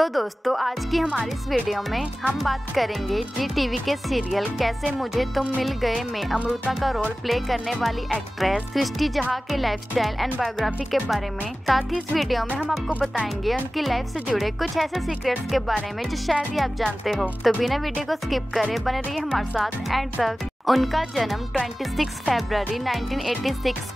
तो दोस्तों, आज की हमारी इस वीडियो में हम बात करेंगे जी टीवी के सीरियल कैसे मुझे तुम मिल गए में अमृता का रोल प्ले करने वाली एक्ट्रेस सृष्टि जहाँ के लाइफस्टाइल एंड बायोग्राफी के बारे में। साथ ही इस वीडियो में हम आपको बताएँगे उनकी लाइफ से जुड़े कुछ ऐसे सीक्रेट्स के बारे में जो शायद ही आप जानते हो। तो बिना वीडियो को स्किप करे, बने रहिए हमारे साथ एंड तक। उनका जन्म 26 फरवरी 1986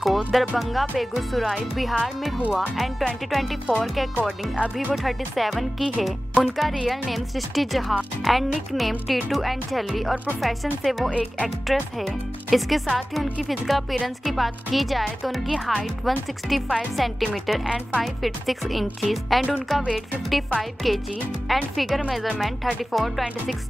को दरभंगा बेगूसराय बिहार में हुआ एंड 2024 के अकॉर्डिंग अभी वो 37 की है। उनका real name Srishti Jha and nickname Titu and Challi और प्रोफेशन से वो एक एक्ट्रेस है। इसके साथ ही उनकी फ़िज़िकल अपीयरेंस की बात की जाए तो उनकी height 165 centimetre and 5 feet 6 inches and उनका weight 55 KG and figure measurement 34, 26,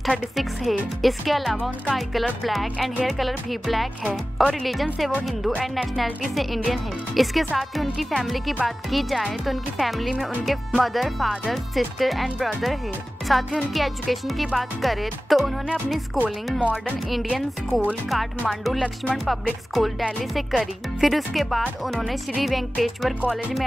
36 है। इसके अलावा उनका eye colour black and hair colour भी ब्लैक है और रिलीजन से वो हिंदू एंड नेशनैलिटी से इंडियन है। इसके साथ ही उनकी फैमिली की बात की जाए तो उनकी फैमिली में उनके mother father sister and brother है। साथ ही उनकी एजुकेशन की बात करें तो उन्होंने अपनी schooling modern Indian school Kathmandu Laxman public school Delhi से करी। फिर उसके बाद उन्होंने श्री वेंकटेश्वर कॉलेज में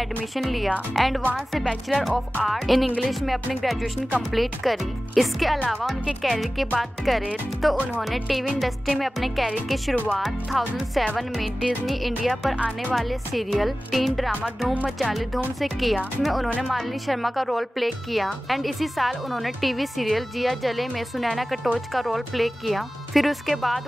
एडमिशन लिया एंड वहाँ से bachelor of art in English में अपनी ग्रेजुएशन कंप्लीट करी। इसके अलावा उनके कैरियर की बात करें तो उन्होंने टीवी इंडस्ट्री में अपने कैरियर की शुरुआत 2007 में डिज्नी इंडिया पर आने वाले सीरियल टीन ड्रामा धूम मचाली धूम से किया। उन्होंने मालिनी शर्मा का रोल प्ले किया एंड इसी साल उन्होंने उन्होंने टीवी सीरियल जिया जले में सुनैना कटोच का रोल प्ले किया। फिर उसके बाद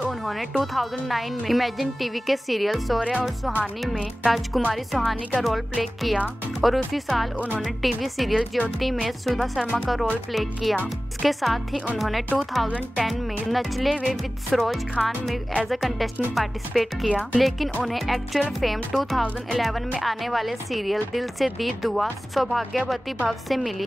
उन्होंने 2009 में इमेजिन टीवी के सीरियल सौर्या और सुहानी में राजकुमारी सुहानी का रोल प्ले किया और उसी साल उन्होंने टीवी सीरियल ज्योति में सुधा शर्मा का रोल प्ले किया। इसके साथ ही उन्होंने 2010 में नचले वे विद सरोज खान में एज अ कंटेस्टेंट पार्टिसिपेट किया। लेकिन उन्हें एक्चुअल फेम 2011 में आने वाले सीरियल दिल से दी दुआ सौभाग्यवती भव से मिली,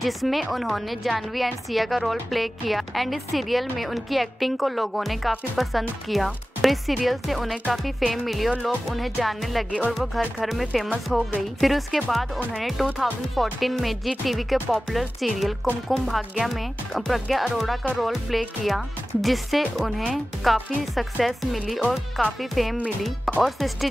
जिसमें उन्होंने जानवी एंड सिया का रोल प्ले किया। एंड इस सीरियल में उनकी एक्टिंग को लोगों ने काफ़ी पसंद किया। और इस सीरियल से उन्हें काफ़ी फेम मिली और लोग उन्हें जानने लगे और वो घर घर में फ़ेमस हो गई। फिर उसके बाद उन्होंने 2014 में जी टीवी के पॉपुलर सीरियल कुमकुम भाग्या में प्रज्ञा अरोड़ा का रोल प्ले किया, जिससे उन्हें काफ़ी सक्सेस मिली और काफ़ी फेम मिली और सृष्टि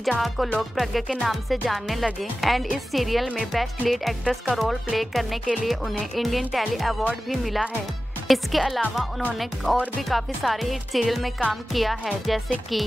जहा को लोग प्रज्ञा के नाम से जानने लगे। एंड इस सीरियल में बेस्ट लीड एक्ट्रेस का रोल प्ले करने के लिए उन्हें इंडियन टैली अवार्ड भी मिला है। इसके अलावा उन्होंने और भी काफ़ी सारे हिट सीरियल में काम किया है, जैसे कि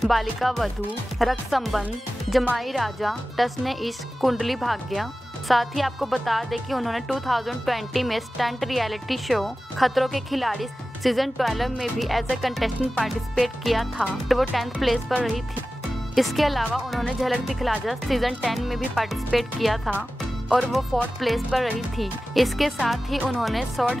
बालिका वधु रक्त संबंध जमाई राजा टसने इश्क कुंडली भाग्य। साथ ही आपको बता दें कि उन्होंने 2020 में स्टंट रियलिटी शो, खतरों के खिलाड़ी सीज़न 12 में भी एज ए कंटेस्टेंट पार्टिसिपेट किया था। तो वो टेंथ प्लेस पर रही थी। इसके अलावा उन्होंने झलक दिखलाजा सीज़न 10 में भी पार्टिसिपेट किया था। और वो फोर्थ प्लेस पर रही थी। इसके साथ ही उन्होंने शॉर्ट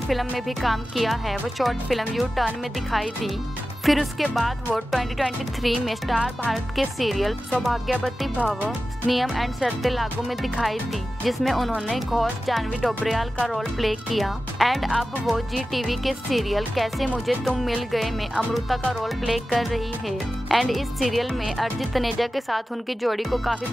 फ़िल्म में भी काम किया है। वो शॉर्ट फ़िल्म यू टर्न में दिखाई दी। फिर उसके बाद वो 2023 में स्टार भारत के सीरियल सौभाग्यवती भव, नियम एंड शर्तें लागू में दिखाई दी, जिसमें उन्होंने घोष, जानवी डोबरियाल का रोल प्ले किया। एंड अब वो जी टीवी के सीरियल कैसे मुझे तुम मिल गए में अमृता का रोल प्ले कर रही है। एंड इस सीरियल में अर्जित तनेजा के साथ उनकी जोड़ी को काफ़ी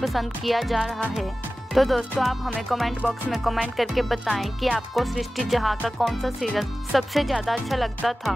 पसंद किया जा रहा है। तो दोस्तों, आप हमें कमेंट बॉक्स में कमेंट करके बताएँ कि आपको सृष्टि जहाँ का कौन सा सीरियल सबसे ज़्यादा अच्छा लगता था।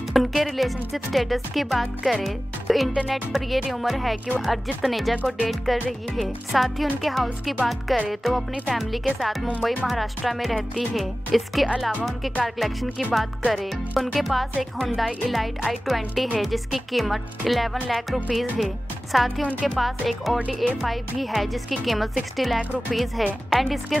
उनके रिलेशनशिप स्टेटस की बात करें तो इंटरनेट पर ये र्यूमर है कि वो अर्जित तनेजा को डेट कर रही है। साथ ही उनके हाउस की बात करें तो वो अपनी फैमिली के साथ मुंबई, महाराष्ट्र में रहती है। इसके अलावा उनके कार कलेक्शन की बात करें, उनके पास एक हुडाई इलाइट आई ट्वेंटी है, जिसकी कीमत 11 लाख रुपीज़ है। साथ ही उनके पास एक ऑडी ए फाइव भी है, जिसकी कीमत 60 लाख रुपीज़ है। एंड इसके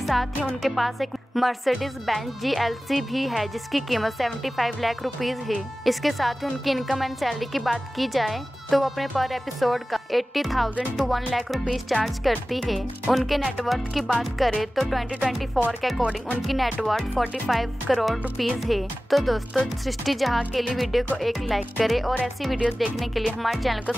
साथ ही उनके पास एक मर्सिडीज बेंच जी भी है जिसकी कीमत 75 लाख रुपीज़ है। इसके साथ ही उनकी इनकम एंड सैलरी की बात की जाए तो वो अपने पर एपिसोड का 80,000 टू 1 लाख रुपीज़ चार्ज करती है। उनके नेटवर्थ की बात करें तो 2024 के अकॉर्डिंग उनकी नेटवर्थ 45 करोड़ रुपीज़ है। तो दोस्तों सृष्टि जहाँ के लिए वीडियो को एक लाइक करें और ऐसी वीडियो देखने के लिए हमारे चैनल को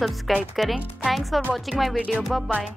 सब्सक्राइब करें। Thanks for watching my video bye